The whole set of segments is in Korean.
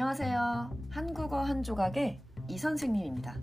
안녕하세요. 한국어 한 조각의 이 선생님입니다.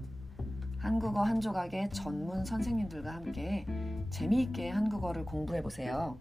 한국어 한 조각의 전문 선생님들과 함께 재미있게 한국어를 공부해 보세요.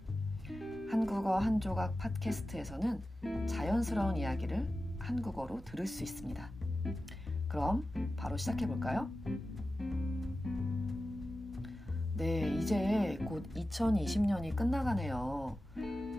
한국어 한 조각 팟캐스트에서는 자연스러운 이야기를 한국어로 들을 수 있습니다. 그럼 바로 시작해 볼까요? 네, 이제 곧 2020년이 끝나가네요.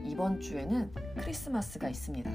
이번 주에는 크리스마스가 있습니다.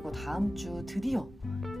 그리고 다음 주 드디어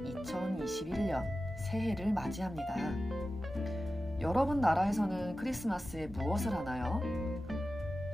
2021년 새해를 맞이합니다. 여러분 나라에서는 크리스마스에 무엇을 하나요?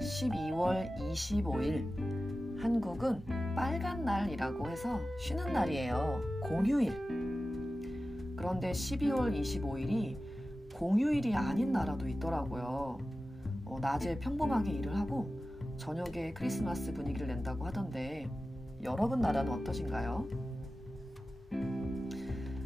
12월 25일. 한국은 빨간 날이라고 해서 쉬는 날이에요. 공휴일. 그런데 12월 25일이 공휴일이 아닌 나라도 있더라고요. 어, 낮에 평범하게 일을 하고 저녁에 크리스마스 분위기를 낸다고 하던데 여러분 나라는 어떠신가요?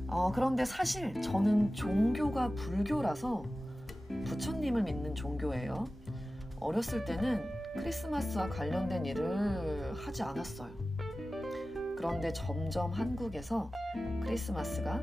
어, 그런데 사실 저는 종교가 불교라서 부처님을 믿는 종교예요. 어렸을 때는 크리스마스와 관련된 일을 하지 않았어요. 그런데 점점 한국에서 크리스마스가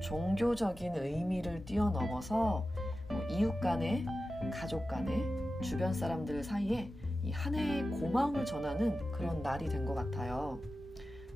종교적인 의미를 뛰어넘어서 뭐 이웃 간에, 가족 간에, 주변 사람들 사이에 한 해의 고마움을 전하는 그런 날이 된 것 같아요.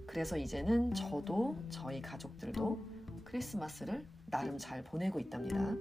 그래서 이제는 저도 저희 가족들도 크리스마스를 나름 잘 보내고 있답니다.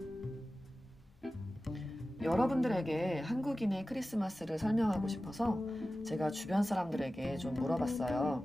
여러분들에게 한국인의 크리스마스를 설명하고 싶어서 제가 주변 사람들에게 좀 물어봤어요.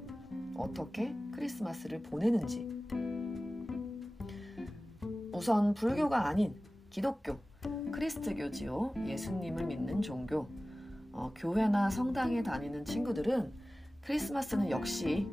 어떻게 크리스마스를 보내는지. 우선 불교가 아닌 기독교, 크리스트교지요. 예수님을 믿는 종교. 어, 교회나 성당에 다니는 친구들은 크리스마스는 역시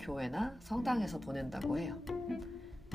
교회나 성당에서 보낸다고 해요.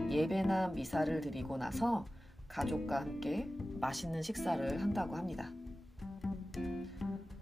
예배나 미사를 드리고 나서 가족과 함께 맛있는 식사를 한다고 합니다.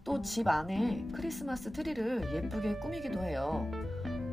또 집 안에 크리스마스 트리를 예쁘게 꾸미기도 해요.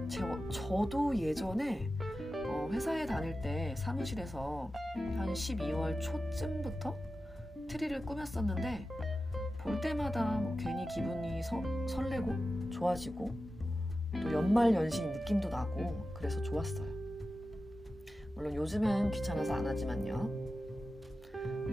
저, 저도 예전에 어, 회사에 다닐 때 사무실에서 한 12월 초쯤부터 트리를 꾸몄었는데 볼 때마다 뭐 괜히 기분이 서, 설레고 좋아지고 또 연말 연시 느낌도 나고 그래서 좋았어요. 물론 요즘은 귀찮아서 안 하지만요.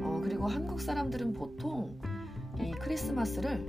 어, 그리고 한국 사람들은 보통 이 크리스마스를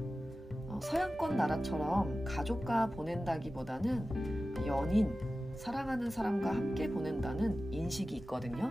어, 서양권 나라처럼 가족과 보낸다기보다는 연인, 사랑하는 사람과 함께 보낸다는 인식이 있거든요.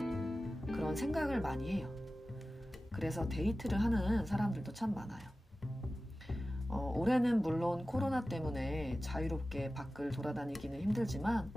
그런 생각을 많이 해요. 그래서 데이트를 하는 사람들도 참 많아요. 어, 올해는 물론 코로나 때문에 자유롭게 밖을 돌아다니기는 힘들지만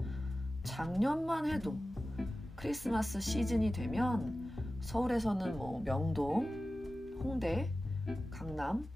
작년만 해도 크리스마스 시즌이 되면 서울에서는 뭐 명동, 홍대, 강남,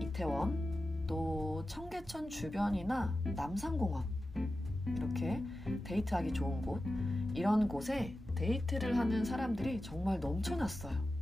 이태원, 또 청계천 주변이나 남산공원 이렇게 데이트하기 좋은 곳 이런 곳에 데이트를 하는 사람들이 정말 넘쳐났어요.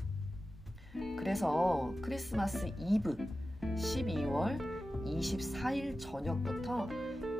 그래서 크리스마스 이브 12월 24일 저녁부터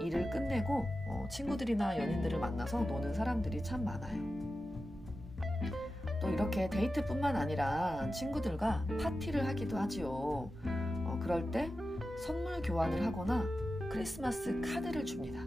일을 끝내고 어, 친구들이나 연인들을 만나서 노는 사람들이 참 많아요. 또 이렇게 데이트뿐만 아니라 친구들과 파티를 하기도 하지요. 어, 그럴 때 선물 교환을 하거나 크리스마스 카드를 줍니다.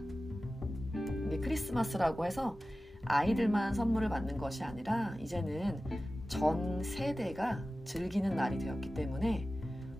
이게 크리스마스라고 해서 아이들만 선물을 받는 것이 아니라 이제는 전 세대가 즐기는 날이 되었기 때문에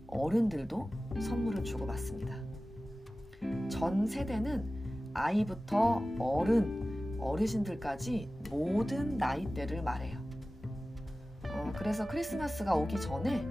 어른들도 선물을 주고받습니다. 전 세대는 아이부터 어른, 어르신들까지 모든 나이대를 말해요. 어, 그래서 크리스마스가 오기 전에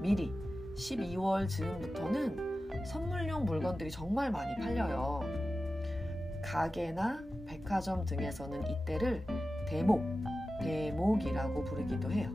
미리 12월 즈음부터는 선물용 물건들이 정말 많이 팔려요. 가게나 백화점 등에서는 이때를 대목, 대목이라고 부르기도 해요.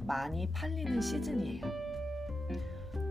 많이 팔리는 시즌이에요.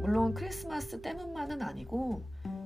물론 크리스마스 때문만은 아니고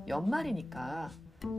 연말이니까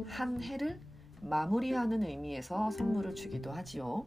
한 해를 마무리하는 의미에서 선물을 주기도 하지요.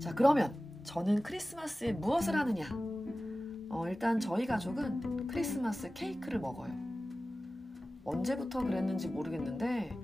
자, 그러면 저는 크리스마스에 무엇을 하느냐? 어, 일단 저희 가족은 크리스마스 케이크를 먹어요. 언제부터 그랬는지 모르겠는데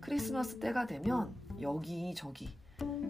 크리스마스 때가 되면 여기저기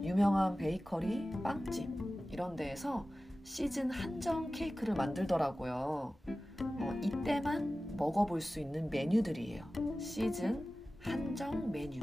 유명한 베이커리, 빵집 이런 데에서 시즌 한정 케이크를 만들더라고요. 어, 이때만 먹어볼 수 있는 메뉴들이에요. 시즌 한정 메뉴.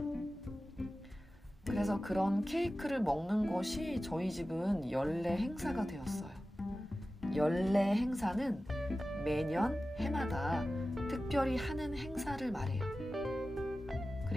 그래서 그런 케이크를 먹는 것이 저희 집은 연례 행사가 되었어요. 연례 행사는 매년 해마다 특별히 하는 행사를 말해요.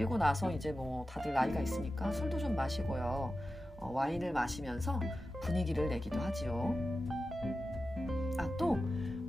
그리고 나서 이제 뭐 다들 나이가 있으니까 술도 좀 마시고요. 어, 와인을 마시면서 분위기를 내기도 하지요. 아, 또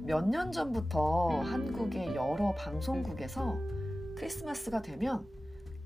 몇 년 전부터 한국의 여러 방송국에서 크리스마스가 되면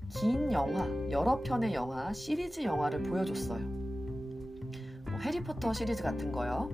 긴 영화, 여러 편의 영화, 시리즈 영화를 보여줬어요. 뭐 해리포터 시리즈 같은 거요.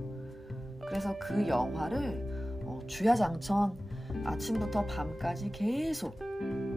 그래서 그 영화를 어, 주야장천 아침부터 밤까지 계속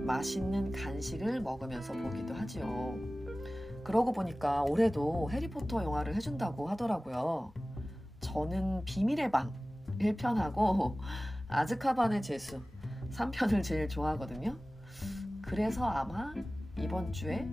맛있는 간식을 먹으면서 보기도 하지요. 그러고 보니까 올해도 해리포터 영화를 해준다고 하더라고요. 저는 비밀의 방 1편하고 아즈카반의 제수 3편을 제일 좋아하거든요. 그래서 아마 이번 주에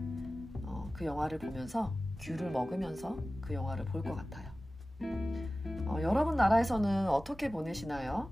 어, 그 영화를 보면서 귤을 먹으면서 그 영화를 볼 것 같아요. 어, 여러분 나라에서는 어떻게 보내시나요?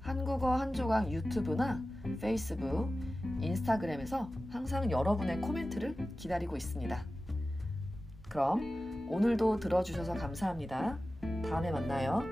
한국어 한 조각 유튜브나 페이스북, 인스타그램에서 항상 여러분의 코멘트를 기다리고 있습니다. 그럼 오늘도 들어주셔서 감사합니다. 다음에 만나요.